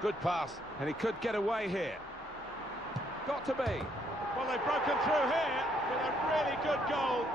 Good pass, and he could get away here. Got to be. Well, they've broken through here with a really good goal.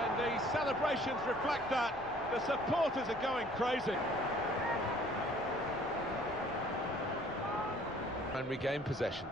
And the celebrations reflect that. The supporters are going crazy. And regain possession.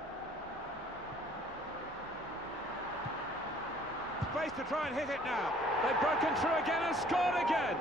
Space to try and hit it now. They've broken through again and scored again.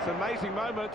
It's an amazing moment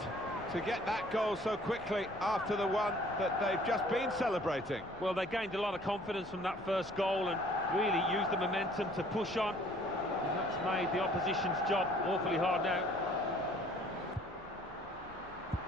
to get that goal so quickly after the one that they've just been celebrating. Well, they gained a lot of confidence from that first goal and really used the momentum to push on. And that's made the opposition's job awfully hard now.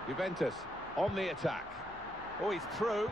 Juventus on the attack. Oh, he's through.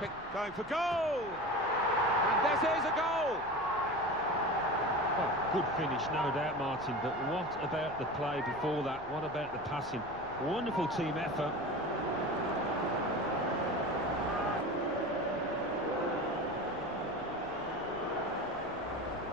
Pick, going for goal! And this is a goal! Well, good finish, no doubt, Martin, but what about the play before that? What about the passing? Wonderful team effort.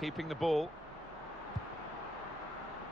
Keeping the ball.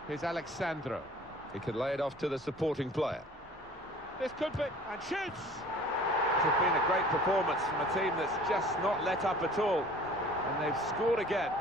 Here's Alex Sandro. He could lay it off to the supporting player. This could be... and shoots! It's been a great performance from a team that's just not let up at all. And they've scored again.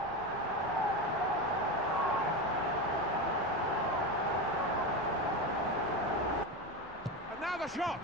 And now the shot!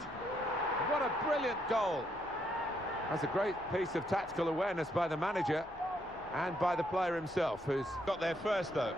What a brilliant goal. That's a great piece of tactical awareness by the manager and by the player himself, who's Got there first, though.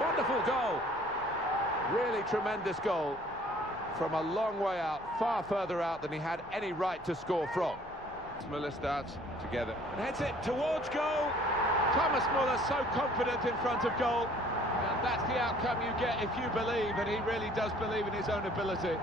wonderful goal. Really tremendous goal from a long way out, far further out than he had any right to score from. Muller starts together. And heads it towards goal. Thomas Muller so confident in front of goal. And that's the outcome you get if you believe, and he really does believe in his own ability.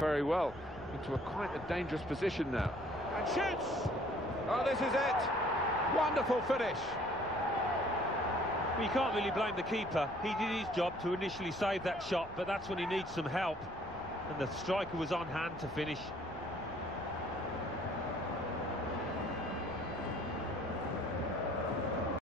Very well. Into a quite a dangerous position now. And shoots! Oh, this is it. Wonderful finish. Well, you can't really blame the keeper. He did his job to initially save that shot, but that's when he needs some help. And the striker was on hand to finish.